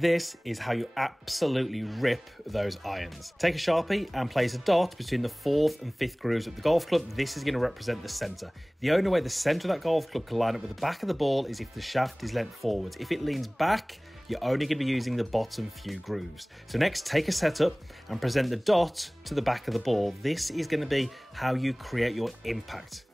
This is how you absolutely rip those irons. Take a Sharpie and place a dot between the fourth and fifth grooves of the golf club. This is going to represent the center. The only way the center of that golf club can line up with the back of the ball is if the shaft is leant forwards. If it leans back, you're only going to be using the bottom few grooves. So next, take a setup and present the dot to the back of the ball. This is going to be how you create your impact.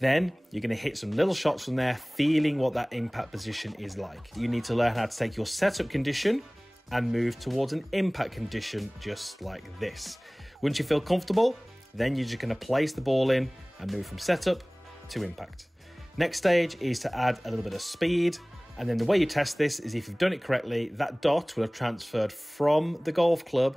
Then you're going to hit some little shots from there, feeling what that impact position is like. You need to learn how to take your setup condition and move towards an impact condition just like this. Once you feel comfortable, then you're just going to place the ball in and move from setup to impact. Next stage is to add a little bit of speed. And then the way you test this is if you've done it correctly, that dot will have transferred from the golf club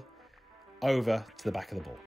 over to the back of the ball.